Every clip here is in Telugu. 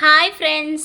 Hi friends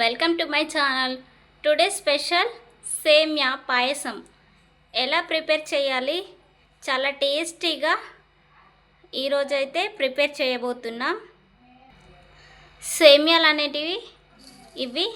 welcome to my channel today special semiya payasam. ఎలా ప్రిపేర్ చేయాలి? చాలా టేస్టీగా ఈరోజైతే ప్రిపేర్ చేయబోతున్నాం. సేమ్యాలు అనేటివి ఇవి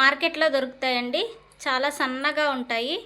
మార్కెట్లో దొరుకుతాయండి. చాలా సన్నగా ఉంటాయి.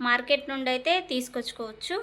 మార్కెట్ నుండి అయితే తీసుకొచ్చుకోవచ్చు.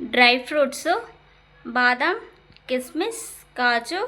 డ్రై ఫ్రూట్స్ బాదం కిస్మిస్ కాజు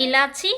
ఇలాచి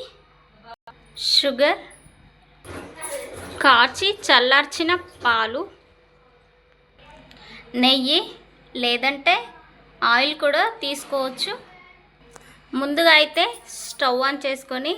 షుగర్ కాచి చల్లార్చిన పాలు నెయ్యి లేదంటే ఆయిల్ కూడా తీసుకోవచ్చు. ముందుగా అయితే స్టవ్ ఆన్ చేసుకొని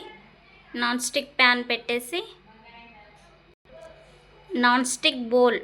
నాన్ స్టిక్ ప్యాన్ పెట్టేసి నాన్ స్టిక్ బౌల్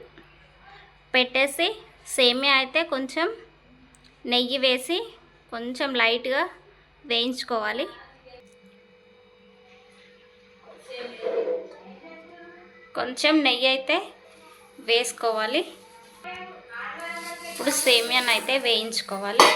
పెట్టేసి సేమియా అయితే కొంచెం నెయ్యి వేసి కొంచెం లైట్గా వేయించుకోవాలి. కొంచెం నెయ్యి అయితే వేసుకోవాలి. ఇప్పుడు సేమియాని అయితే వేయించుకోవాలి.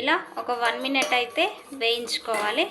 ఇలా ఒక వన్ మినిట్ అయితే వేయించుకోవాలి.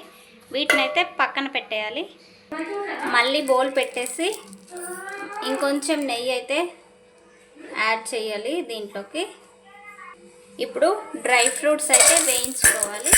వీటిని అయితే పక్కన పెట్టేయాలి. మళ్ళీ బౌల్ పెట్టేసి ఇంకొంచెం నెయ్యి అయితే యాడ్ చేయాలి దీంట్లోకి. ఇప్పుడు డ్రై ఫ్రూట్స్ అయితే వేయించుకోవాలి.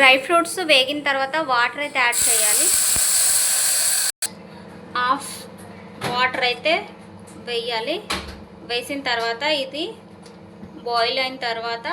డ్రై ఫ్రూట్స్ వేగిన తర్వాత వాటర్ అయితే యాడ్ చేయాలి. హాఫ్ వాటర్ అయితే వేయాలి. వేసిన తర్వాత ఇది బాయిల్ అయిన తర్వాత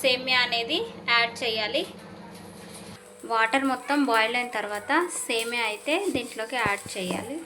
సేమియా అనేది యాడ్ చేయాలి. వాటర్ మొత్తం బాయిల్ అయిన తర్వాత సేమియా అయితే దీంట్లోకి యాడ్ చేయాలి.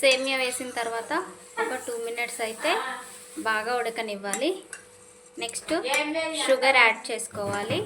సేమియా వేసిన తర్వాత ఒక టూ మినిట్స్ అయితే బాగా ఉడకనివ్వాలి. నెక్స్ట్ షుగర్ యాడ్ చేసుకోవాలి.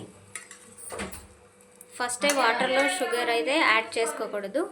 ఫస్ట్ వాటర్లో షుగర్ అయితే యాడ్ చేసుకోకూడదు.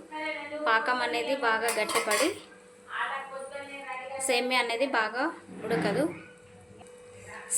పాకం అనేది బాగా గట్టిపడి సేమియా అనేది బాగా ఉడకదు.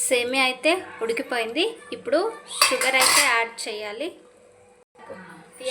సేమియా అయితే ఉడికిపోయింది. ఇప్పుడు షుగర్ అయితే యాడ్ చేయాలి.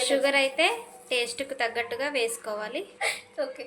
షుగర్ అయితే టేస్ట్కి తగ్గట్టుగా వేసుకోవాలి. ఓకే.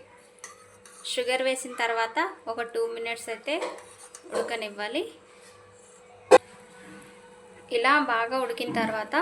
షుగర్ వేసిన తర్వాత ఒక టూ మినిట్స్ అయితే ఉడకనివ్వాలి. ఇలా బాగా ఉడికిన తర్వాత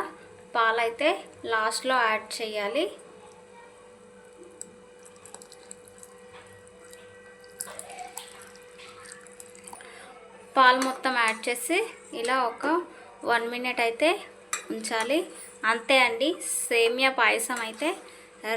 పాలైతే లాస్ట్లో యాడ్ చేయాలి. పాలు మొత్తం యాడ్ చేసి ఇలా ఒక వన్ మినిట్ అయితే ఉంచాలి. అంతే అండి సేమియా పాయసం అయితే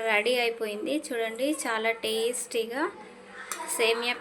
రెడీ అయిపోయింది. చూడండి చాలా టేస్టీగా సేమియా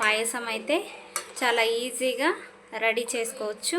పాయసం అయితే చాలా ఈజీగా రెడీ చేసుకోవచ్చు.